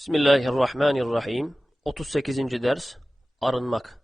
Bismillahirrahmanirrahim. 38. ders Arınmak.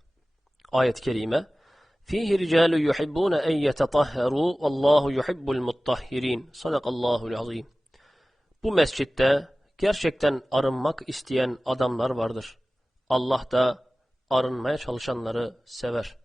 Ayet-i kerime. Fihi ricalu yuhibbuna en yetetahharu vallahu yuhibbul muttahhirin. Sadakallahul azim. Bu mescitte gerçekten arınmak isteyen adamlar vardır. Allah da arınmaya çalışanları sever.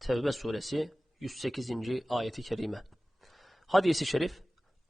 Tevbe suresi 108. ayeti kerime. Hadisi şerif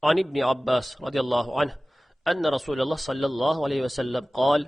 An İbni Abbas radıyallahu anh enne Resulullah sallallahu aleyhi ve sellem kal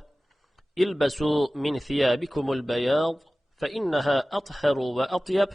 İlbesu min thiyabikumul beyaz fe inneha atharu ve atyab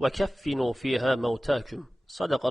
ve keffinu fiha mevtakum. Sadaka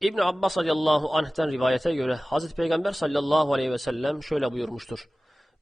İbn Abbas radıyallahu anh'ten rivayete göre Hazreti Peygamber sallallahu aleyhi ve sellem şöyle buyurmuştur.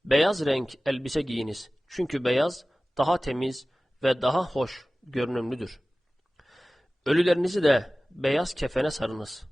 Beyaz renk elbise giyiniz. Çünkü beyaz daha temiz ve daha hoş görünümlüdür. Ölülerinizi de beyaz kefene sarınız.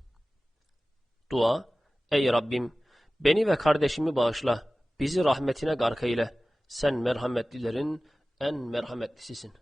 Dua Ey Rabbim, beni ve kardeşimi bağışla, bizi rahmetine gark eyle. Sen merhametlilerin en merhametlisisin.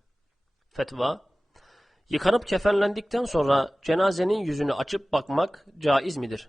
Fetva, yıkanıp kefenlendikten sonra cenazenin yüzünü açıp bakmak caiz midir?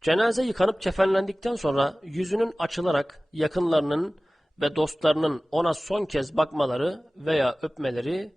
Cenaze yıkanıp kefenlendikten sonra yüzünün açılarak yakınlarının ve dostlarının ona son kez bakmaları veya öpmeleri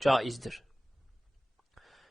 caizdir.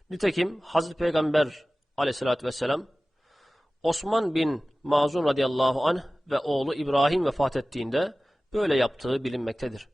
Nitekim Hazreti Peygamber aleyhissalatü vesselam Osman bin Mazun radıyallahu anh ve oğlu İbrahim vefat ettiğinde böyle yaptığı bilinmektedir.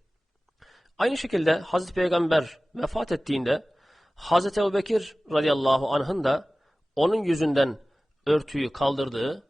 Aynı şekilde Hazreti Peygamber vefat ettiğinde Hazreti Ebubekir radıyallahu anh'ın da onun yüzünden örtüyü kaldırdığı,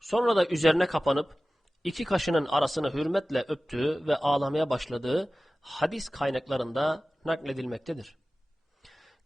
sonra da üzerine kapanıp iki kaşının arasını hürmetle öptüğü ve ağlamaya başladığı hadis kaynaklarında nakledilmektedir.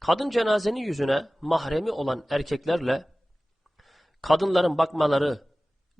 Kadın cenazenin yüzüne mahremi olan erkeklerle kadınların bakmaları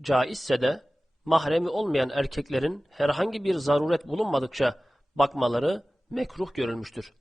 caizse de mahremi olmayan erkeklerin herhangi bir zaruret bulunmadıkça bakmaları mekruh görülmüştür.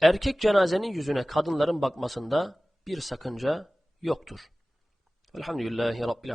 Erkek cenazenin yüzüne kadınların bakmasında bir sakınca yoktur. Elhamdülillahi Rabbil